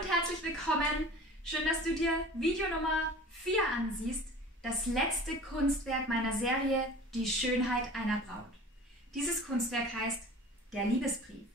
und herzlich willkommen. Schön, dass du dir Video Nummer 4 ansiehst, das letzte Kunstwerk meiner Serie Die Schönheit einer Braut. Dieses Kunstwerk heißt Der Liebesbrief.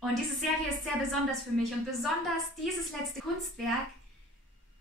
Und diese Serie ist sehr besonders für mich und besonders dieses letzte Kunstwerk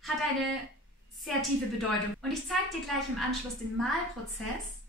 hat eine sehr tiefe Bedeutung. Und ich zeige dir gleich im Anschluss den Malprozess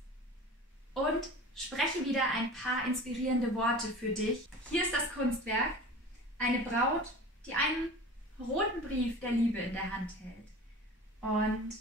und spreche wieder ein paar inspirierende Worte für dich. Hier ist das Kunstwerk, eine Braut, die einen roten Brief der Liebe in der Hand hält. Und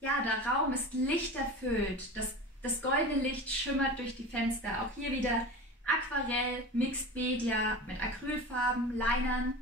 ja, der Raum ist lichterfüllt. Das, das goldene Licht schimmert durch die Fenster. Auch hier wieder Aquarell, Mixed Media mit Acrylfarben, Linern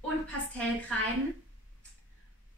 und Pastellkreiden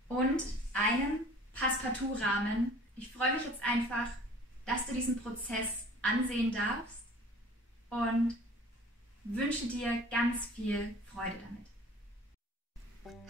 und einem Passepartout-Rahmen. Ich freue mich jetzt einfach, dass du diesen Prozess ansehen darfst und wünsche dir ganz viel Freude damit.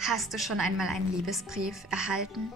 Hast du schon einmal einen Liebesbrief erhalten?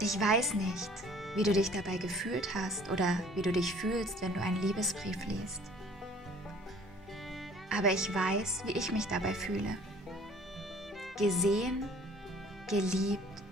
Ich weiß nicht, wie du dich dabei gefühlt hast oder wie du dich fühlst, wenn du einen Liebesbrief liest. Aber ich weiß, wie ich mich dabei fühle. Gesehen, geliebt,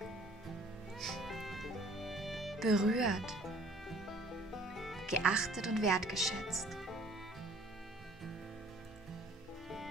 berührt, geachtet und wertgeschätzt.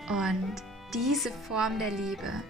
Und diese Form der Liebe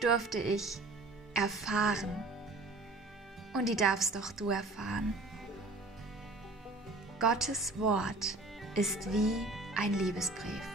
durfte ich erfahren. Und die darfst doch du erfahren. Gottes Wort ist wie ein Liebesbrief.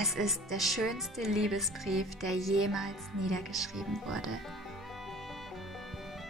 Es ist der schönste Liebesbrief, der jemals niedergeschrieben wurde.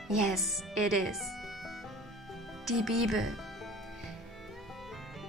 Yes, it is. Die Bibel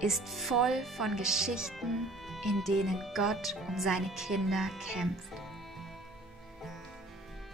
ist voll von Geschichten, in denen Gott um seine Kinder kämpft.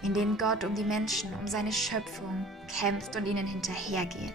In denen Gott um die Menschen, um seine Schöpfung kämpft und ihnen hinterhergeht.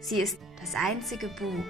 Sie ist das einzige Buch,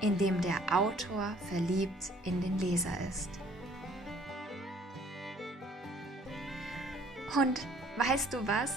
in dem der Autor verliebt in den Leser ist. Und weißt du was?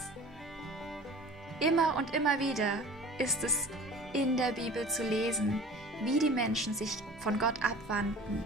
Immer und immer wieder ist es in der Bibel zu lesen, wie die Menschen sich von Gott abwandten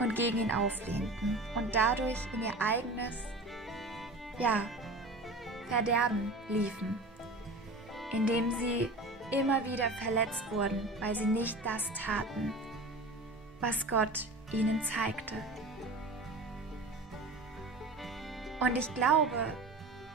und gegen ihn auflehnten und dadurch in ihr eigenes, ja, Verderben liefen, indem sie immer wieder verletzt wurden, weil sie nicht das taten, was Gott ihnen zeigte. Und ich glaube,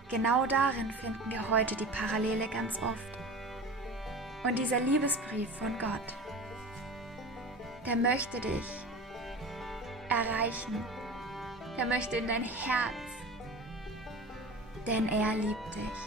genau darin finden wir heute die Parallele ganz oft. Und dieser Liebesbrief von Gott der möchte dich erreichen. Der möchte in dein Herz, denn er liebt dich.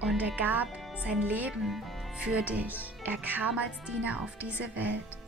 Und er gab sein Leben für dich. Er kam als Diener auf diese Welt,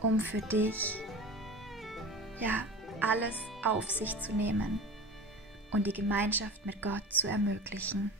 um für dich, ja, alles auf sich zu nehmen und die Gemeinschaft mit Gott zu ermöglichen.